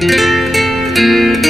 Música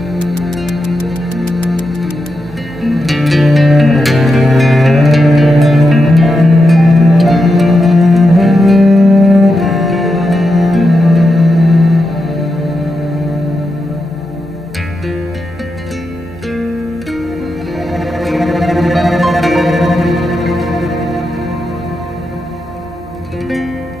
Música